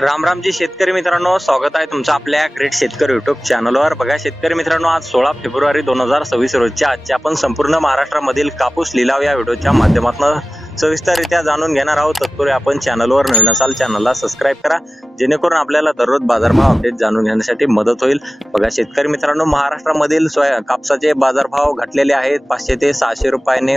रामरामजी शेतकरी मित्रांनो स्वागत आहे तुमचं आपल्या ग्रेट शेतकरी युट्यूब चॅनलवर बघा शेतकरी मित्रांनो आज सोळा फेब्रुवारी दोन हजार सव्वीस रोजच्या आजच्या आपण संपूर्ण महाराष्ट्रामधील कापूस लिलाव या व्हिडिओच्या माध्यमातून सविस्तररित्या जाणून घेणार आहोत. तत्पूर्वी आपण चॅनलवर नवीन असाल चॅनलला सबस्क्राईब करा. जेणेकरून आपल्याला दररोज बाजारभाव अपडेट जाणून घेण्यासाठी मदत होईल. बघा शेतकरी मित्रांनो महाराष्ट्रामधील सोया कापसाचे बाजारभाव घटलेले आहेत. पाचशे ते सहाशे रुपयाने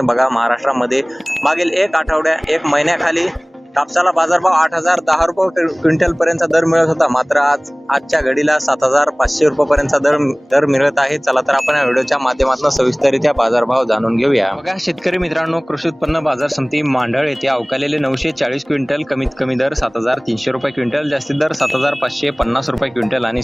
बघा महाराष्ट्रामध्ये मागील एक आठवड्या एक महिन्याखाली कापसाला बाजारभाव आठ हजार दहा रुपये क्विंटल पर्यंतचा दर मिळत होता. मात्र आज आजच्या घडीला सात हजार पाचशे रुपयेपर्यंतचा दर दर मिळत आहे. चला तर आपण या व्हिडिओच्या माध्यमातून सविस्तरित्या बाजारभाव जाणून घेऊया. बघा शेतकरी मित्रांनो कृषी उत्पन्न बाजार समिती मांडळ येथे अवकालेले नऊशे चाळीस क्विंटल कमीत कमी दर सात हजार तीनशे रुपये क्विंटल जास्तीत दर सात हजार पाचशे पन्नास रुपये क्विंटल आणि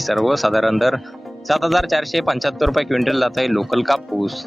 सर्वसाधारण दर सात हजार चारशे पंच्याहत्तर रुपये क्विंटल जात आहे लोकल कापूस.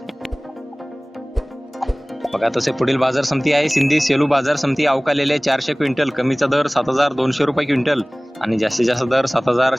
बघा तसे पुढील बाजार समिती आहे. सिंधी सेलू बाजार समिती अवकालेले चारशे क्विंटल. कमीचा दर सात हजार दोनशे रुपये क्विंटल आणि जास्तीत जास्त दर सात हजार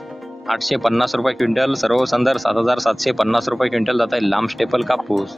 आठशे पन्नास रुपये क्विंटल. सर्व संदर सात हजार सातशे पन्नास रुपये क्विंटल जात आहे. लांब स्टेपल कापूस.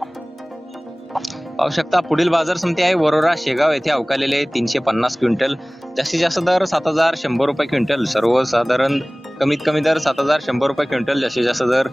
पाहू शकता पुढील बाजार समिती आहे. वरोरा शेगाव येथे अवकालेले तीनशे पन्नास क्विंटल. जास्तीत जास्त दर सात हजार शंभर रुपये क्विंटल. सर्वसाधारण कमीत कमी दर सात हजार शंभर रुपये क्विंटल. जास्तीत जास्त दर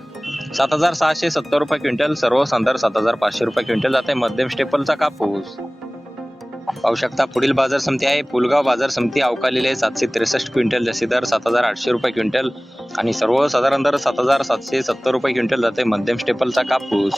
सात हजार सहाशे सत्तर रुपये क्विंटल सर्व संदर सात हजार पाचशे रुपये क्विंटल जाते मध्यम स्टेपलचा कापूस. पाहू शकता पुढील बाजार समिती आहे. पुलगाव बाजार समिती अवकालेले सातशे त्रेसष्ट क्विंटल जास्ती दर सात हजार आठशे रुपये क्विंटल. आणि सर्वसाधारण दर सात हजार सातशे सत्तर रुपये क्विंटल जाते मध्यम स्टेपलचा कापूस.